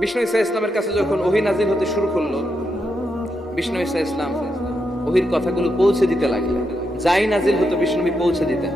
বিষ্ণু ইসা ইসলামের কাছে যখন ওহি নাজিল হতে শুরু করল, বিষ্ণু ইসা ইসলাম ওহির কথাগুলো পৌঁছে দিতে লাগলেন। যাই নাজিল হতো, বিষ্ণুনবী পৌঁছে দিতেন।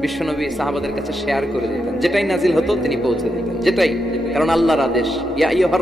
বিশ্বনবী সাহাবাদের কাছে শেয়ার করে দিতেন। যেটাই নাজিল হতো, তিনি পৌঁছে দিতেন। যেটাই, কারণ আল্লাহর আদেশ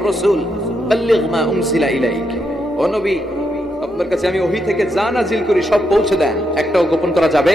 রাসূল মা উনসিলা ইলাইক। ও নবী, আপনার কাছে আমি ওহি থেকে যা নাজিল করি, সব পৌঁছে দেন। একটাও গোপন করা যাবে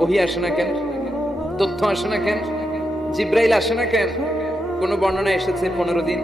ওহি আসে না কেন? তথ্য আসে না কেন? জিব্রাইল আসে না কেন? কোন বর্ণনা এসেছে পনেরো দিন?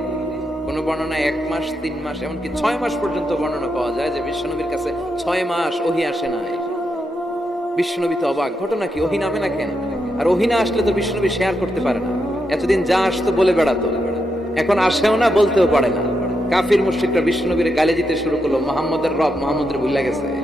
কোন বর্ণনা এক মাস, তিন মাস, এমনকি ছয় মাস পর্যন্ত বর্ণনা পাওয়া যায় যে বিশ্বনবীর কাছে ছয় মাস ওহি আসে না বিশ্বনবী তো অবাক। ঘটনা কি? ওহি নামে না কেন? আর ওহি না আসলে তো বিশ্বনবী শেয়ার করতে পারে না। এতদিন যা আসতো বলে বেড়াতো। এখন আসেও না, বলতেও পারে না। কাফির মুশ্রিকরা বিশ্বনবীর গালে দিতে শুরু করল। মোহাম্মদের রব মোহাম্মদের ভুলে গেছে।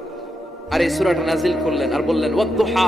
আর এই সূরাটা নাজিল করলেন আর বললেন ওয়াদ্দুহা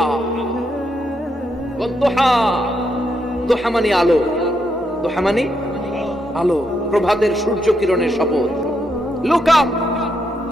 ওয়াদ্দুহা দুহা। মানে আলো, দুহা মানে আলো, প্রভাতের সূর্য কিরণের শপথ। Look up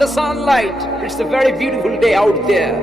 the sunlight it's a very beautiful day out there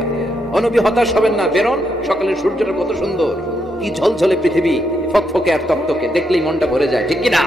অনবী হতাশ হবেন না, বেরোন, সকালের সূর্যটা কত সুন্দর। কি ঝলঝলে পৃথিবী ফকফকে আর তকতকে দেখলেই মনটা ভরে যায়, ঠিক কিনা?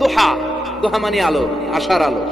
দোহা দোহা মানে আলো, আশার আলো,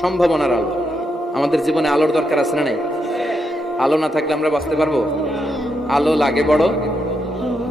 সম্ভাবনার আলো। আমাদের জীবনে আলোর দরকার আছে না নাই? আলো না থাকলে আমরা বাঁচতে পারব? আলো লাগে বড়।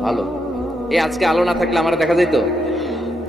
আলো। এ আজকে আলো না থাকলে আমরা দেখা যাইতো?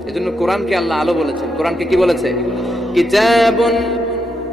এই জন্য কোরআনকে আল্লাহ আলো বলেছেন। কোরআনকে কি বলেছে? কিতাবুন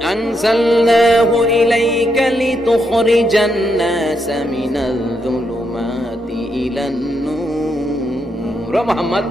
আনজালনাহু ইলাইকা লিতুখরিজান নাস মিনাল যুলুমাতি ইলান নূর। Muhammad,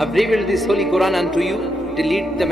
I've revealed this holy Quran unto to to lead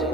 the.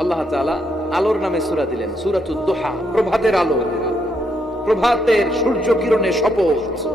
আল্লাহ তাআলা আলোর নামে সূরা দিলেন, সূরাতুদ দুহা, প্রভাতের আলো। প্রভাতের সূর্য কিরণে শপথ,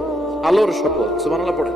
আলোর শপথ, সুবহানাল্লাহ পড়েন।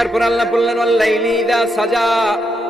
এরপর আল্লাহ বললেন ইদা সাজা।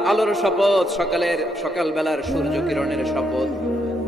আলোর শপথ, সকালের সকাল বেলার সূর্য কিরণের শপথ।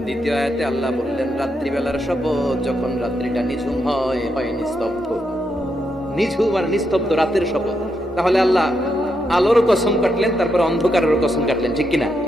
দ্বিতীয় আয়াতে আল্লাহ বললেন রাত্রি বেলার শপথ, যখন রাত্রিটা নিঝুম হয় হয় নিস্তব্ধ। নিঝুম আর নিস্তব্ধ রাতের শপথ। তাহলে আল্লাহ আলোর কসম কাটলেন, তারপর অন্ধকারের কসম কাটলেন, ঠিক কিনা?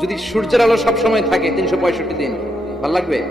যদি সূর্যের আলো সবসময় থাকে, তিনশো পঁয়ষট্টি দিন, ভালো লাগবে?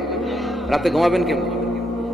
রাতে ঘুমাবেন কেমন?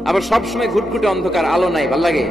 আবার সবসময় ঘুটঘুটে অন্ধকার, আলো নাই, ভালো লাগে?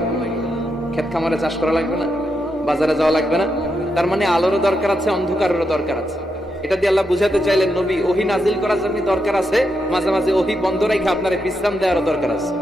ক্ষেত খামারে চাষ করা লাগবে না? বাজারে যাওয়া লাগবে না? তার মানে আলোরও দরকার আছে, অন্ধকারেরও দরকার আছে। এটা দিয়ে আল্লাহ বুঝাতে চাইলেন, নবী, ওহি নাজিল করার জন্য দরকার আছে, মাঝে মাঝে ওহি বন্ধ রেখে আপনার বিশ্রাম দেওয়ারও দরকার আছে।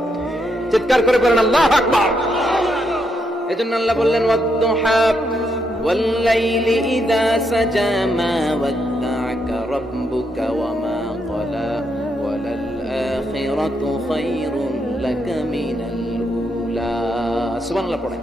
চিৎকার করে বলেন, আল্লাহ আকবার! জন্য আল্লাহ বললেন ওয়াদ ওয়াল ইদা সাজা মা ربك وما قلى وللآخرة خير لك من الأولى সুবহান আল্লাহ পড়েন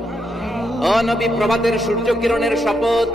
ও নবী প্রভাতের সূর্য কিরণের শপথ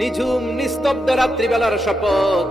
নিঝুম নিস্তব্ধ রাত্রিবেলার শপথ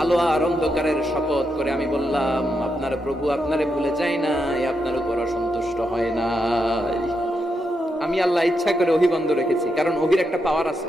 আলো আর অন্ধকারের শপথ করে আমি বললাম আপনার প্রভু আপনারে ভুলে যায় নাই আপনার উপর অসন্তুষ্ট হয় নাই আমি আল্লাহ ইচ্ছা করে ওহি বন্ধ রেখেছি কারণ ওহির একটা পাওয়ার আছে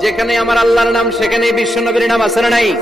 যেখানে আমার আল্লাহর নাম সেখানে বিশ্ব নবীর নাম আছে না নাই?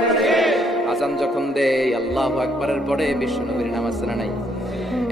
আজান যখন দেয়, আল্লাহ আকবারের পরে বিশ্ব নবীর নাম আছে না নাই?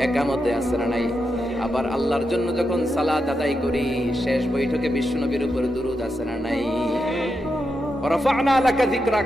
একামতে আছে না নাই? আবার আল্লাহর জন্য যখন সালাত আদায় করি, শেষ বৈঠকে বিশ্ব নবীর উপর দুরুদ আছে না নাই? রাফা'না লাকা যিকরাক।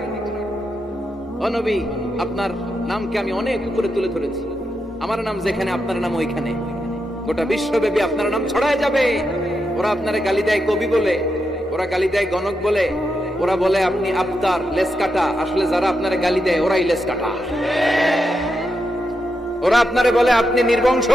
ও নবী, আপনার নামকে আমি অনেক উপরে তুলে ধরেছি। আমার নাম যেখানে, আপনার নাম ওইখানে। গোটা বিশ্বব্যাপী আপনার নাম ছড়ায় যাবে। ওরা আপনারে গালি দেয় কবি বলে। ওরা গালি দেয়, গণক বলে, ওরা বলে আপনি আফতার লেস কাটা আসলে যারা আপনারে গালি দেয়, ওরাই লেস কাটা ওরা আপনারে বলে, আপনি নির্বংশ।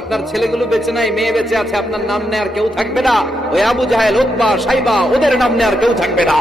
আপনার ছেলেগুলো বেঁচে নাই, মেয়ে বেঁচে আছে, আপনার নাম নেয়ার কেউ থাকবে না। ওই আবু জাহেল ওতবা সাইবা, ওদের নাম নেয়ার কেউ থাকবে না।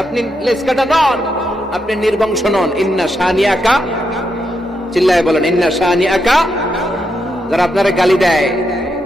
আপনি লেস কাটা নন, আপনি নির্বংশ নন। ইন্না শানিয়াকা, চিল্লায় বলেন, ইন্না শানিয়াকা। যারা আপনারা গালি দেয়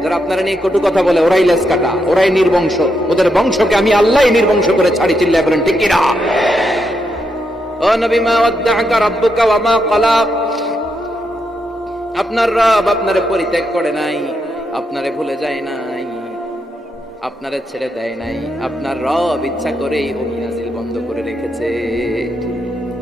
যারা আপনারা নিয়ে কটু কথা বলে, ওরাই লেস কাটা ওরাই নির্বংশ। ওদের বংশকে আমি আল্লাহ নির্বংশ করে ছাড়ি, চিল্লায় বলেন, ঠিক কিনা? ও নবী, মা ওয়াদ্দাআকা রাব্বুকা ওয়া মা ক্বালা। আপনার রব আপনারে পরিত্যাগ করে নাই, আপনারে ভুলে যায় নাই, আপনারে ছেড়ে দেয় নাই, আপনার রব ইচ্ছা করেই অভিনাজিল বন্ধ করে রেখেছে।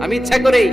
আমি ইচ্ছা করেই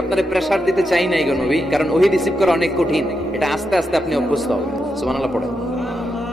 আপনারে প্রেসার দিতে চাই নাই গো নবী, কারণ ওহি রিসিভ করা অনেক কঠিন। এটা আস্তে আস্তে আপনি অভ্যস্ত হবেন। সুবহানাল্লাহ পড়েন।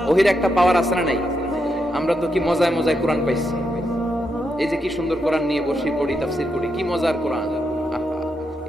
ওহির একটা পাওয়ার আছে না নাই? আমরা তো কি মজায় মজায় কোরআন পাইছি। এই যে কি সুন্দর কোরআন নিয়ে বসি পড়ি, তাফসীর পড়ি কি মজার কোরআন।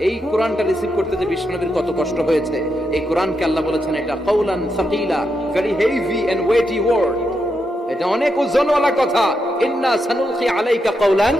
এই কোরআনটা রিসিভ করতে যে বিষ্ণুনবীর কত কষ্ট হয়েছে, এই কোরআনকে আল্লাহ বলেছেন, এটা কৌলান সাকিলা very heavy and weighty word এটা অনেক ওজনওয়ালা কথা। ইন্না সানুলকি আলাইকা কৌলান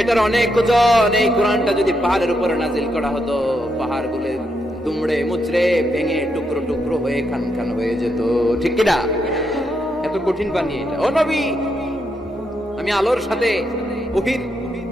এটার অনেক ওজন। এই কোরআনটা যদি পাহাড়ের উপরে নাজিল করা হতো পাহাড়গুলো দুমড়ে মুচড়ে ভেঙে টুকরো টুকরো হয়ে খান খান হয়ে যেত। ঠিক কিনা এত কঠিন বানিয়ে এটা। ও নবী, আমি আলোর সাথে অহির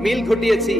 মিল ঘটিয়েছি।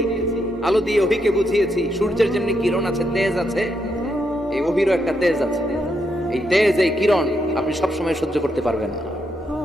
আলো দিয়ে অহিকে বুঝিয়েছি। সূর্যের যেমনি কিরণ আছে, তেজ আছে, এই অহিরও একটা তেজ আছে। এই তেজ, এই কিরণ আপনি সব সময় সহ্য করতে পারবেন না।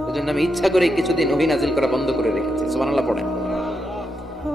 এজন্য আমি ইচ্ছা করে কিছুদিন অহি নাজিল করা বন্ধ করে রেখেছি। সুবহানাল্লাহ পড়েন।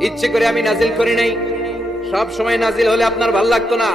ইচ্ছে করে আমি নাজিল করি নাই। সব সময় নাজিল হলে আপনার ভালো লাগতো না।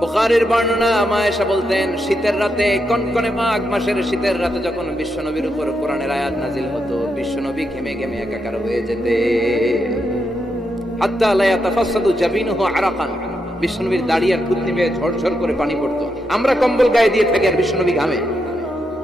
বুখারীর বর্ণনা মায়েশা বলতেন, শীতের রাতে, কনকনে মাঘ মাসের শীতের রাতে যখন বিশ্বনবীর উপর কোরআনের আয়াত নাজিল হতো, বিশ্বনবী ঘেমে ঘেমে একাকার হয়ে যেতে। হাত্তা লা ইয়াতাফাসাদু জাবিনুহু আরাকান। বিশ্বনবীর দাড়ি আর থুতনি বেয়ে ঝরঝর করে পানি পড়তো। আমরা কম্বল গায়ে দিয়ে থাকি আর বিশ্বনবী ঘামে।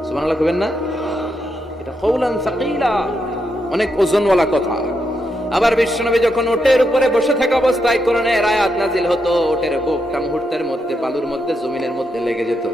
সুবহানাল্লাহ কবেন না? এটা কৌলান সাকিলা। অনেক ওজনওয়ালা কথা। আবার বিশ্বনবী যখন ওটের উপরে বসে থাকা অবস্থায় কোরআনের আয়াত নাজিল হতো ওটের বুকটা মুহূর্তের মধ্যে, বালুর মধ্যে, জমিনের মধ্যে লেগে যেত।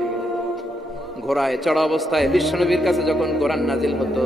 ঘোড়ায় চড়া অবস্থায় বিশ্বনবীর কাছে যখন কোরআন নাজিল হতো,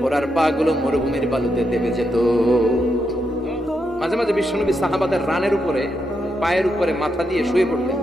ঘোড়ার পা গুলো মরুভূমির বালুতে দেবে যেত। মাঝে মাঝে বিশ্বনবী সাহাবাদের রানের উপরে, পায়ের উপরে মাথা দিয়ে শুয়ে পড়তেন।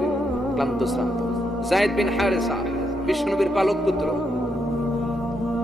ক্লান্ত, শ্রান্ত। জায়দ বিন হারেসা, বিশ্বনবীর পালক পুত্র,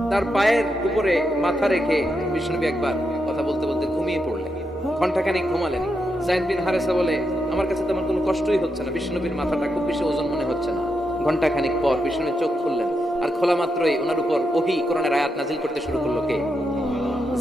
তার পায়ের উপরে মাথা রেখে বিষ্ণুনবী একবার কথা বলতে বলতে ঘুমিয়ে পড়লেন ঘন্টাখানিক ঘুমালেন জাইদ বিন হারেসা বলে, আমার কাছে তেমন কোনো কষ্টই হচ্ছে না। বিষ্ণুনবীর মাথাটা খুব বেশি ওজন মনে হচ্ছে না। ঘন্টাখানিক পর বিষ্ণুনবী চোখ খুললেন আর খোলা মাত্রই ওনার উপর ওহি কোরআনের আয়াত নাজিল করতে শুরু করল কে?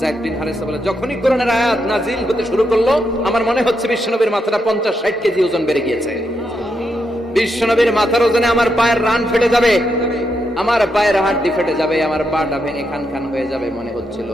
জাইদ বিন হারেসা বলে, যখনই আয়াত নাজিল হতে শুরু করল, আমার মনে হচ্ছে বিষ্ণুনবীর মাথাটা পঞ্চাশ ষাট কেজি ওজন বেড়ে গিয়েছে। বিশ্বনবীর মাথার ওজনে আমার পায়ের রান ফেটে যাবে। আমার পায়ের হাড্ডি ফেটে যাবে, আমার পাটা ভেঙে খান খান হয়ে যাবে মনে হচ্ছিল।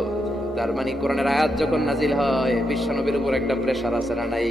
তার মানে কোরআনের আয়াত যখন নাজিল হয়, বিশ্বনবীর উপর একটা প্রেসার আছে না নাই?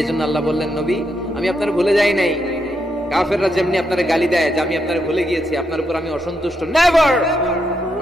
এই জন্য আল্লাহ বললেন, নবী, আমি আপনার ভুলে যাই নাই। কাফেররা যেমনি আপনার গালি দেয়, যে আমি আপনার ভুলে গিয়েছি, আপনার উপর আমি অসন্তুষ্ট নেভার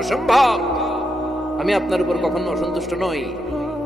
অসম্ভব! আমি আপনার উপর কখনো অসন্তুষ্ট নই।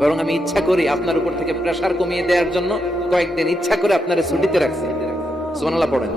বরং আমি ইচ্ছা করি আপনার উপর থেকে প্রেসার কমিয়ে দেওয়ার জন্য কয়েকদিন ইচ্ছা করে আপনার ছুটিতে রাখছি। সুবহানাল্লাহ, পড়েন।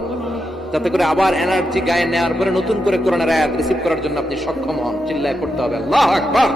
যাতে করে আবার এনার্জি গায়ে নেওয়ার পরে নতুন করে কোরআনের আয়াত রিসিভ করার জন্য আপনি সক্ষম হন, চিল্লায় পড়তে হবে। আল্লাহ আকবার।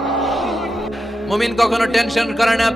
মুমিন কখনো টেনশন করে না।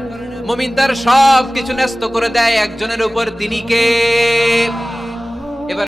মুমিন তার সব কিছু ন্যস্ত করে দেয় একজনের উপর তিনি কে?